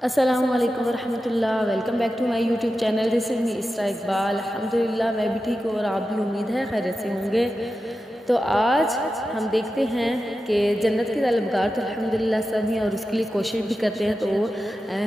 अस्सलाम वालेकुम वरहमतुल्लाह welcome back to my YouTube channel this is me Isra Iqbal अल्हम्दुलिल्लाह मैं भी ठीक हूँ और आप भी उम्मीद है खैर से होंगे। तो आज हम देखते हैं कि जन्नत के तलबगार तो अल्हम्दुलिल्लाह सब हैं और उसके लिए कोशिश भी करते हैं। तो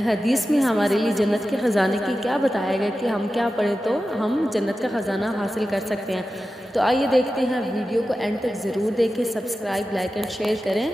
हदीस में हमारे लिए जन्नत के ख़जाने की क्या बताया गया कि हम क्या पढ़ें तो हम जन्नत का ख़जाना हासिल कर सकते हैं। तो आइए देखते हैं, वीडियो को एंड तक ज़रूर देखें, सब्सक्राइब, लाइक एंड शेयर करें।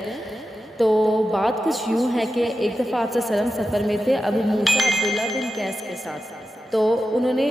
तो बात कुछ यूँ है कि एक दफ़ा आप सलम सफ़र में थे अबू मूसा अब्दुल्ला बिन कैस के साथ। तो उन्होंने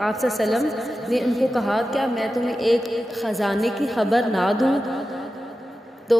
आपसे सलम ने उनको कहा, क्या मैं तुम्हें एक ख़जाने की खबर ना दूँ? तो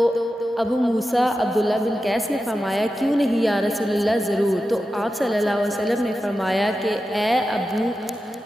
अबू मूसा अब्दुल्ला बिन कैस ने फरमाया, क्यों नहीं या रसूलुल्लाह, ज़रूर। तो आप सल्लल्लाहु अलैहि वसल्लम ने फरमाया कि ए अबू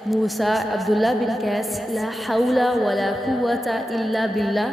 मूसा, अब्दुल्ला बिन कैस, ला हौला वला कुव्वता इल्ला बिल्ला,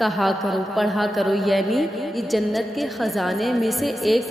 कहा करो, पढ़ा करो, यानी ये जन्नत के ख़जाने में से एक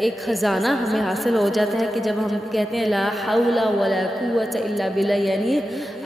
एक ख़जाना हमें हासिल हो जाता है कि जब हम कहते हैं ला हौला वला कुव्वत इल्ला बिल्ला, यानी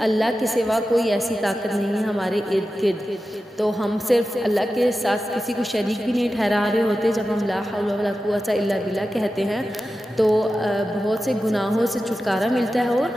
अल्लाह के सिवा कोई ऐसी ताकत नहीं है हमारे इर्द गिर्द। तो हम सिर्फ़ अल्लाह के साथ किसी को शरीक भी नहीं ठहरा रहे होते जब हम ला हौला वला कुव्वत इल्ला बिल्ला कहते हैं। तो बहुत से गुनाहों से छुटकारा मिलता है और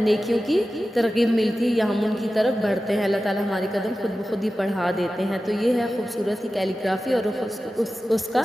नेकियों की तरकीब मिलती है या हम उनकी तरफ़ बढ़ते हैं। अल्लाह ताला हमारे कदम खुद ब खुद ही पढ़ा देते हैं। तो ये है खूबसूरत सी कैलीग्राफी और उस, उस, उसका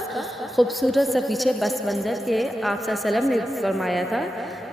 खूबसूरत सा पीछे बस मंजर के आप सलम ने फरमाया था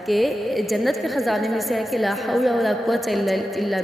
कि जन्नत के ख़जाने में से है कि लाकुत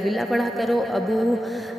बिल्ला पढ़ा करो। अबू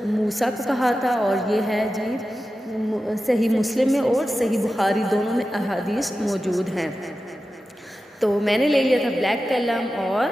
मूसा को कहा था और ये है जी सही मुस्लिम में और सही बुखारी दोनों में अहादीस मौजूद हैं। तो मैंने ले लिया था ब्लैक कलम और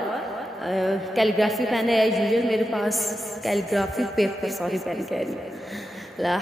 कैलीग्राफी पेन है यूजल मेरे पास कैलीग्राफी पेपर सॉरी पेन कह रही ला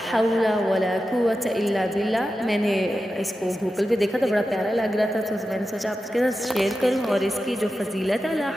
मैंने इसको गूगल पे देखा था बड़ा प्यारा लग रहा था तो मैंने सोचा आपके साथ शेयर करूँ और इसकी जो फजीलत है, ला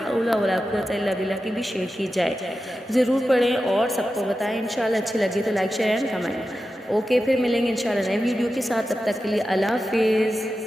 बिल्ला की भी शेयर की जाए। ज़रूर पढ़ें और सबको बताएँ, इंशाल्लाह अच्छी लगी तो like share and comment okay फिर मिलेंगे इंशाल्लाह नए वीडियो के साथ। तब तक के लिए अल्लाह हाफिज़।